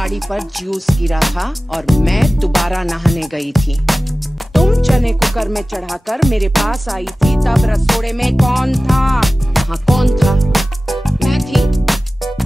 साड़ी पर जूस गिरा था और मैं दोबारा नहाने गई थी। तुम चने कुकर में चढ़ाकर मेरे पास आई थी तब रसोड़े में कौन था? वहाँ कौन था? मैं थी।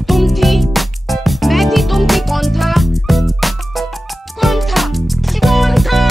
तुम थी? मैं थी तुम थी कौन था? कौन था? कौन था?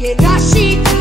ये राशि